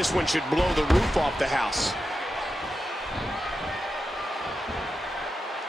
this one should blow the roof off the house.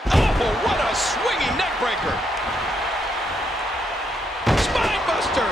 Oh, what a swinging neck breaker. Spine buster.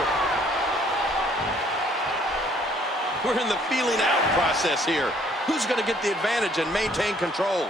We're in the feeling out process here. Who's going to get the advantage and maintain control?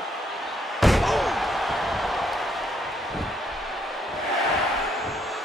Oh.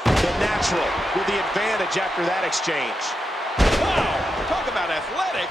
The natural with the advantage after that exchange. Wow, talk about athletic.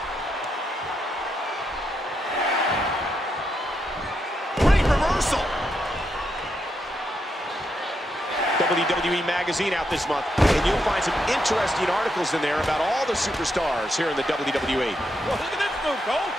Great reversal. WWE Magazine out this month, and you'll find some interesting articles in there about all the superstars here in the WWE. Well, look at this move, Cole.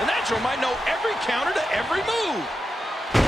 The natural might know every counter to every move.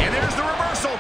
And there's the reversal.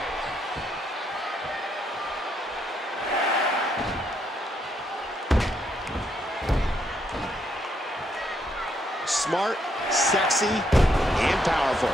Smart, sexy, and powerful.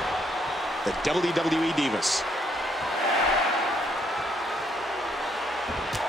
The WWE Divas.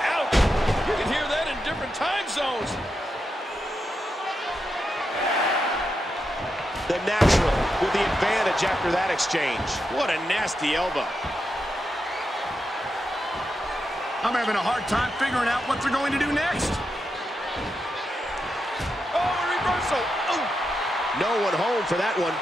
Ouch! You can hear that in different time zones. The natural with the advantage after that exchange. What a nasty elbow. I'm having a hard time figuring out what they're going to do next. Oh, reversal. No one home for that one.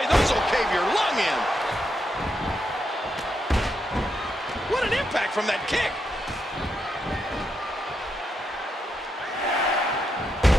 boy, those will cave your lung in. What an impact from that kick.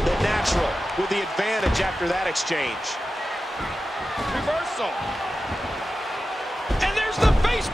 The natural with the advantage after that exchange. Reversal. And there's the face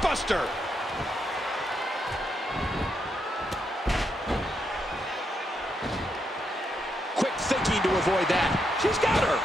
avoid that. She's got her.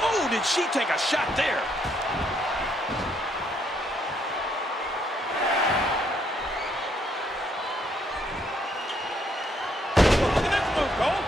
Oh, did she take a shot there? Well, look at move, Cole.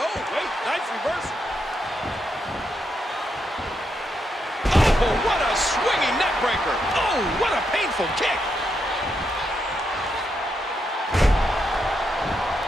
Oh, wait, nice reversal. Oh, what a swinging neck breaker. Oh, what a painful kick.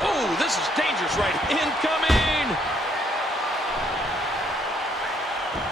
Oh, this is dangerous right incoming.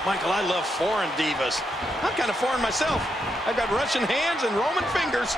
Michael, I love foreign divas. I'm kind of foreign myself. I've got Russian hands and Roman fingers.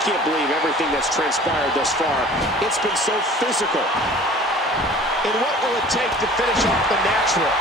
Can't believe everything that's transpired thus far. It's been so physical. And what will it take to finish off the natural?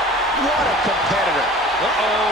What a competitor. Uh-oh.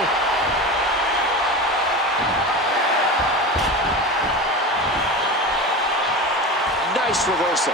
Nice reversal.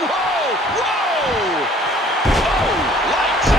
Whoa! Whoa! Oh, lights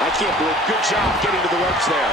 I can't believe. Good job getting to the ropes there.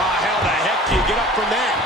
Ah, how the heck do you get up from that?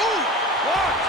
Ooh, blocked.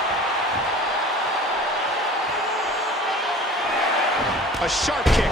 A sharp kick.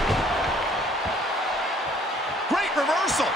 Great reversal.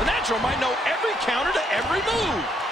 The natural might know every counter to every move.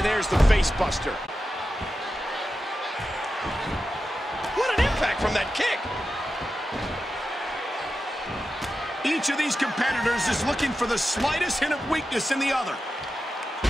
And there's the face buster. What an impact from that kick. Each of these competitors is looking for the slightest hint of weakness in the other.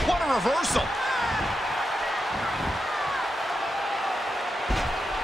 What a reversal.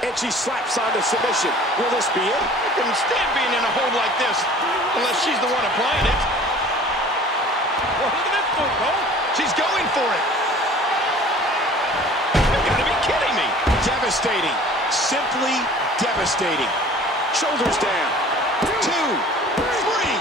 And she slaps onto submission. Will this be it? I couldn't stand being in a hold like this unless she's the one applying it. Well, look at this move, Cole. She's going for it. Devastating. Simply devastating. Shoulders down. Two. Three.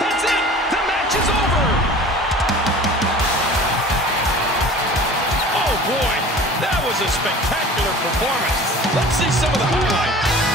That's it. The match is over. Oh, boy. That was a spectacular performance. Let's see some of the highlights.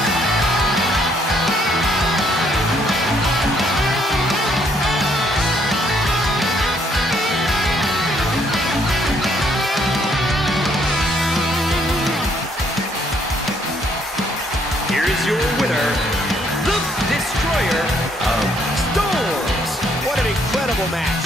match.